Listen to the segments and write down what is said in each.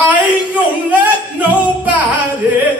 I ain't gonna let nobody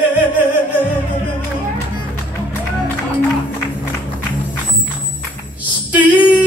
steal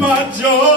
my joy.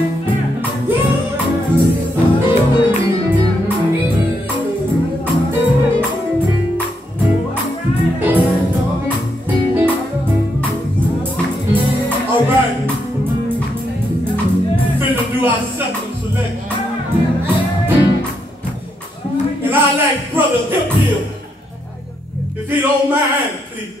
If he don't mind, please.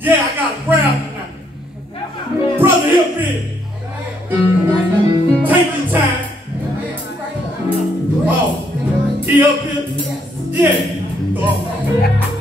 Yeah, I got a prayer tonight. Brother, help me. Take your time. Oh, he up here? Yeah. Oh.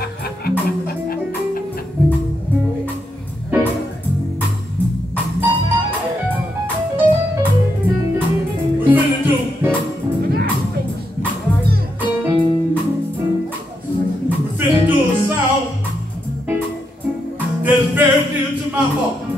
that's buried into my heart.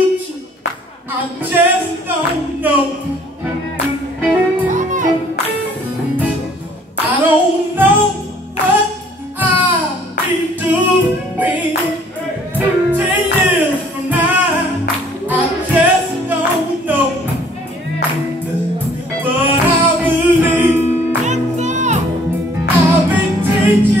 gente.